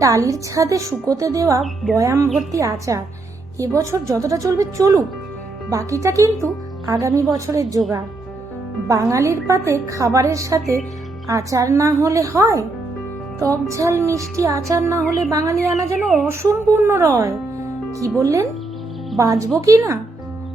টালির ছাদে শুকোতে দেওয়া বয়াম ভর্তি আচার এবছর যতটা চলবে চলুক, বাকিটা কিন্তু আগামী বছরের জোগাড়। বাঙালির পাতে খাবারের সাথে আচার না হলে হয়? টক ঝাল, মিষ্টি আচার না হলে বাঙালি আনা যেন অসম্পূর্ণ রয়। কি বললেন? বাঁচবো কি না?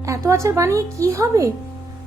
এত আচার বানিয়ে কি হবে?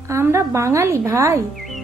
আমরা বাঙালি ভাই,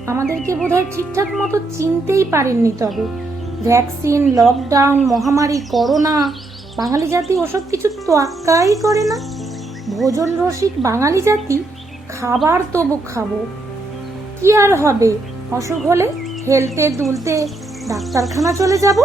আমাদেরকে বোধহয় ঠিকঠাক মতো চিনতেই পারেননি তবে। ভ্যাকসিন, লকডাউন, মহামারী, করোনা, বাঙালি জাতি ওসব কিছু তোয়াক্কাই করে না। ভোজন রসিক বাঙালি জাতি খাবার তবু খাব। কি আর হবে? অসুখ হলে হেলতে, দুলতে ডাক্তারখানা চলে যাব।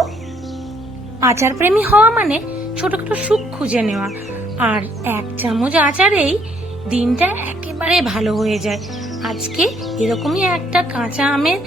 আচার প্রেমী হওয়া মানে ছোটখাটো সুখ খুঁজে নেওয়া। আর এক চামচ আচারেই দিনটা একেবারে ভালো হয়ে যায়। আজকে এরকমই একটা কাঁচা আমের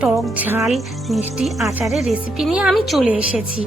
টক ঝাল, মিষ্টি আচারের রেসিপি নিয়ে আমি চলে এসেছি।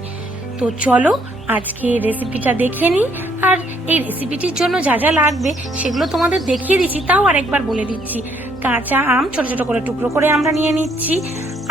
তো চলো, আজকে রেসিপিটা দেখে নিই। আর এই রেসিপিটির জন্য যা যা লাগবে, সেগুলো তোমাদের দেখিয়ে দিচ্ছি, তাও আরেকবার বলে দিচ্ছি। কাঁচা আম ছোট ছোট করে টুকরো করে আমরা নিয়ে নিচ্ছি,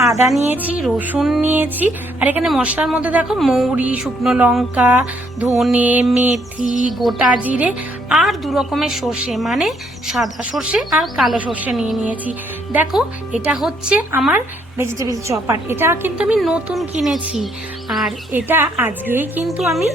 আদা নিয়েছি, রসুন নিয়েছি, আর এখানে মশলার মধ্যে দেখো মৌরি, শুকনো লঙ্কা, ধনে, মেথি, গোটা জিরে আর দু রকমের সর্ষে মানে সাদা সর্ষে আর কালো সর্ষে নিয়ে নিয়েছি। দেখো, এটা হচ্ছে আমার ভেজিটেবল চপার এটা কিন্তু আমি নতুন কিনেছি আর এটা আজকেই কিন্তু আমি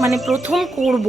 মানে প্রথম করব,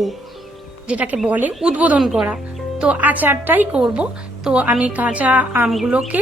যেটাকে বলে উদ্বোধন করা। তো আচারটাই করব। তো আমি কাঁচা আমগুলোকে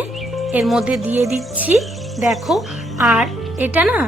এর মধ্যে দিয়ে দিচ্ছি, দেখো। আর এটা না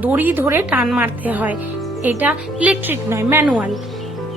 দড়ি ধরে টান মারতে হয়। এটা ইলেকট্রিক নয় ম্যানুয়াল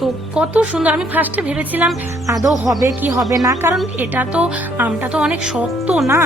তো কত সুন্দর। আমি ফার্স্টে ভেবেছিলাম আদৌ হবে কি হবে না, কারণ এটা তো, আমটা তো অনেক শক্ত না।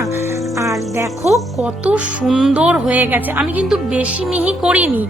আর দেখো কত সুন্দর হয়ে গেছে। আমি কিন্তু বেশি মিহি করিনি।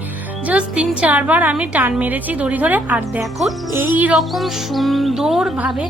জাস্ট তিন, চারবার আমি টান মেরেছি দড়ি ধরে। আর দেখো এই রকম সুন্দরভাবে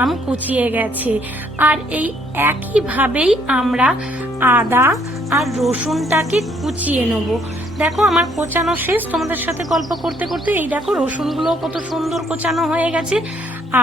আম কুচিয়ে গেছে। আর এই একইভাবেই আমরা আদা আর রসুনটাকে কুচিয়ে নেব। দেখো, আমার কোচানো শেষ। তোমাদের সাথে গল্প করতে করতে এই দেখো রসুনগুলো কত সুন্দর কোচানো হয়ে গেছে।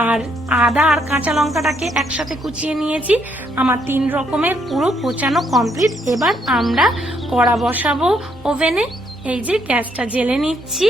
আর আদা আর কাঁচা লঙ্কাটাকে একসাথে কুচিয়ে নিয়েছি। আমার তিন রকমের পুরো কোচানো কমপ্লিট এবার আমরা কড়া বসাবো ওভেনে। এই যে গ্যাসটা জেলে নিচ্ছি।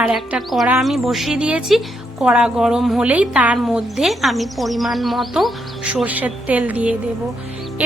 আর একটা কড়া আমি বসিয়ে দিয়েছি। কড়া গরম হলেই তার মধ্যে আমি পরিমাণ মতো সর্ষের তেল দিয়ে দেব।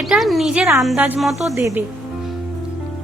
এটা নিজের আন্দাজ মতো দেবে।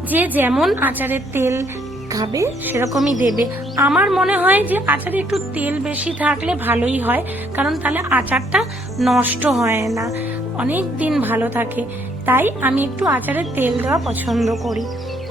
যে যেমন আচারের তেল খাবে, সেরকমই দেবে। আমার মনে হয় যে আচারে একটু তেল বেশি থাকলে ভালোই হয়, কারণ তাহলে আচারটা নষ্ট হয় না। অনেক দিন ভালো থাকে। তাই আমি একটু আচারে তেল দেওয়া পছন্দ করি।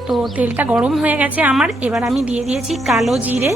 তো তেলটা গরম হয়ে গেছে আমার, এবার আমি দিয়ে দিয়েছি কালো জিরে।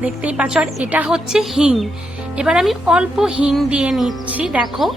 দেখতেই পাচ্ছ, আর এটা হচ্ছে হিং। এবার আমি অল্প হিং দিয়ে নিচ্ছি, দেখো।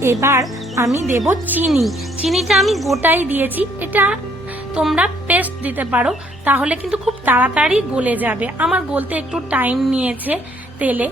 এবার আমি দেব চিনি। চিনিটা আমি গোটাই দিয়েছি। এটা তোমরা পেস্ট দিতে পারো, তাহলে কিন্তু খুব তাড়াতাড়ি গলে যাবে। আমার গলতে একটু টাইম নিয়েছে তেলে।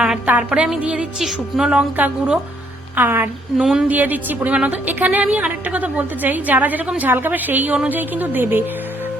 আর তারপরে আমি দিয়ে দিচ্ছি শুকনো লঙ্কা গুঁড়ো, আর নুন দিয়ে দিচ্ছি পরিমাণ মতো। এখানে আমি আরেকটা কথা বলতে চাই, যারা যেরকম ঝাল খাবে সেই অনুযায়ী কিন্তু দেবে।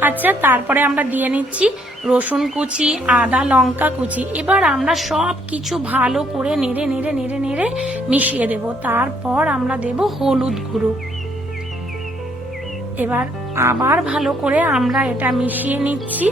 আচ্ছা তারপরে আমরা দিয়ে নিচ্ছি রসুন কুচি, আদা লঙ্কা কুচি। এবার আমরা সব কিছু ভালো করে নেড়ে নেড়ে নেড়ে নেড়ে মিশিয়ে দেব। তারপর আমরা দেব হলুদ গুঁড়ো। এবার আবার ভালো করে আমরা এটা মিশিয়ে নিচ্ছি।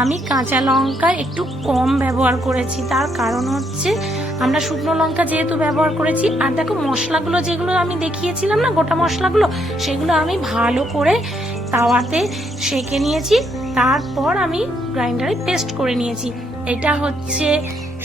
আমি কাঁচা লঙ্কা একটু কম ব্যবহার করেছি। তার কারণ হচ্ছে আমরা শুকনো লঙ্কা যেহেতু ব্যবহার করেছি, আর দেখো মশলাগুলো যেগুলো আমি দেখিয়েছিলাম না, গোটা মশলাগুলো, সেগুলো আমি ভালো করে তাওয়াতে সেকে নিয়েছি। তারপর আমি গ্রাইন্ডারে পেস্ট করে নিয়েছি। এটা হচ্ছে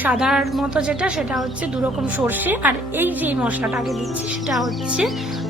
সাদার মতো যেটা, সেটা হচ্ছে দু রকম সর্ষে, আর এই যে মশলাটা আগে দিচ্ছি, সেটা হচ্ছে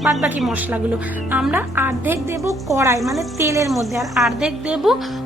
বাদ বাকি মশলাগুলো। আমরা অর্ধেক দেব কড়াই মানে তেলের মধ্যে, আর অর্ধেক দেব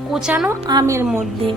কোচানো আমের মধ্যে।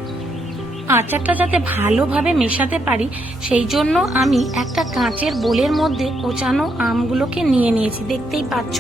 আচারটা যাতে ভালোভাবে মেশাতে পারি, সেই জন্য আমি একটা কাঁচের বোলের মধ্যে কোচানো আমগুলোকে নিয়ে নিয়েছি। দেখতেই পাচ্ছ,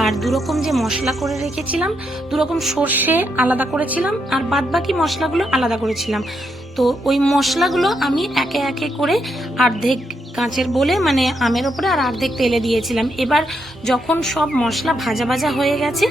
আর দুরকম যে মশলা করে রেখেছিলাম, দুরকম সর্ষে আলাদা করেছিলাম, আর বাদবাকি মশলাগুলো আলাদা করেছিলাম। তো ওই মশলাগুলো আমি একে একে করে অর্ধেক কাঁচের বলে মানে আমের ওপরে আর অর্ধেক তেলে দিয়েছিলাম। এবার যখন সব মশলা ভাজা ভাজা হয়ে গেছে,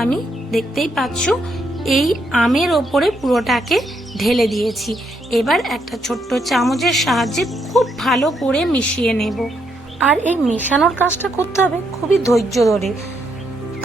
আমি দেখতেই পাচ্ছ এই আমের ওপরে পুরোটাকে ঢেলে দিয়েছি। এবার একটা ছোট্ট চামচের সাহায্যে খুব ভালো করে মিশিয়ে নেব। আর এই মেশানোর কাজটা করতে হবে খুবই ধৈর্য ধরে।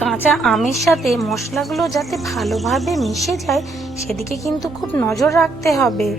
কাঁচা আমের সাথে মশলাগুলো যাতে ভালোভাবে মিশে যায়, সেদিকে কিন্তু খুব নজর রাখতে হবে।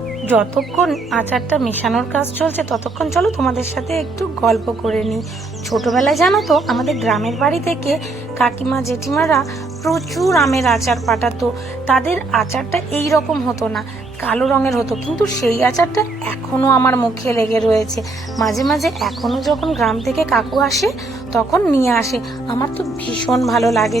যতক্ষণ আচারটা মেশানোর কাজ চলছে, ততক্ষণ চলো তোমাদের সাথে একটু গল্প করে নিই। ছোটোবেলায় জানো তো, আমাদের গ্রামের বাড়ি থেকে কাকিমা, জেঠিমারা প্রচুর আমের আচার পাঠাতো। তাদের আচারটা এই রকম হতো না, কালো রঙের হতো। কিন্তু সেই আচারটা এখনও আমার মুখে লেগে রয়েছে। মাঝে মাঝে এখনও যখন গ্রাম থেকে কাকু আসে, তখন নিয়ে আসে। আমার তো ভীষণ ভালো লাগে।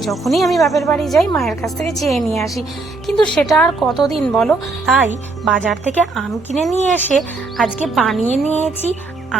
যখনই আমি বাপের বাড়ি যাই, মায়ের কাছ থেকে চেয়ে নিয়ে আসি। কিন্তু সেটা আর কতদিন বলো? তাই বাজার থেকে আম কিনে নিয়ে এসে আজকে বানিয়ে নিয়েছি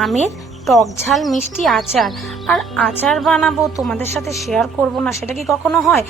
আমের টক ঝাল মিষ্টি আচার। আর আচার বানাবো, তোমাদের সাথে শেয়ার করব না, সেটা কি কখনো হয়?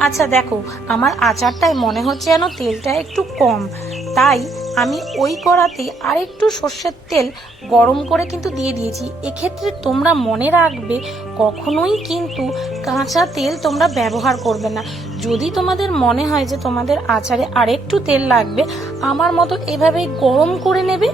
আচ্ছা দেখো, আমার আচারটায় মনে হচ্ছে যেন তেলটা একটু কম। তাই আমি ওই কড়াতে আরেকটু সর্ষের তেল গরম করে কিন্তু দিয়ে দিয়েছি। এক্ষেত্রে তোমরা মনে রাখবে, কখনোই কিন্তু কাঁচা তেল তোমরা ব্যবহার করবে না। যদি তোমাদের মনে হয় যে তোমাদের আচারে আরেকটু তেল লাগবে, আমার মতো এভাবেই গরম করে নেবে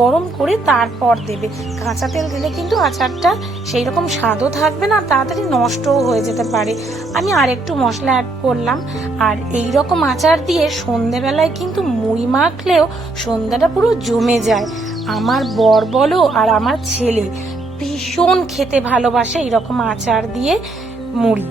গরম করে তারপর দেবে। কাঁচা তেল দিলে কিন্তু আচারটা সেই রকম স্বাদও থাকবে না তাড়াতাড়ি নষ্টও হয়ে যেতে পারে। আমি আর একটু মশলা অ্যাড করলাম। আর এই রকম আচার দিয়ে সন্ধেবেলায় কিন্তু মুড়ি মাখলেও সন্ধ্যাটা পুরো জমে যায়। আমার বর বলো আর আমার ছেলে ভীষণ খেতে ভালোবাসে এইরকম আচার দিয়ে মুড়ি।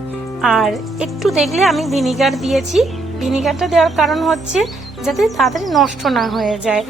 আর একটু দেখলে আমি ভিনিগার দিয়েছি। ভিনিগারটা দেওয়ার কারণ হচ্ছে যাতে তাড়াতাড়ি নষ্ট না হয়ে যায়।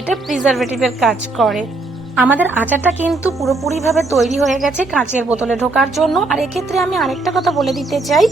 এটা প্রিজারভেটিভের কাজ করে। আমাদের আচারটা কিন্তু পুরোপুরিভাবে তৈরি হয়ে গেছে কাঁচের বোতলে ঢোকার জন্য। আর এক্ষেত্রে আমি আরেকটা কথা বলে দিতে চাই,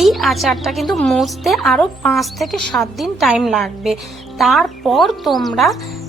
এই আচারটা কিন্তু মুছতে আরও পাঁচ থেকে সাত দিন টাইম লাগবে। তারপর তোমরা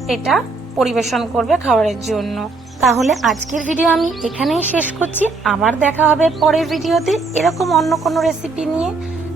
এটা পরিবেশন করবে খাবারের জন্য। তাহলে আজকের ভিডিও আমি এখানেই শেষ করছি। আবার দেখা হবে পরের ভিডিওতে এরকম অন্য কোনো রেসিপি নিয়ে।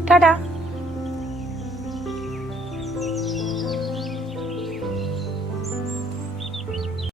টাটা!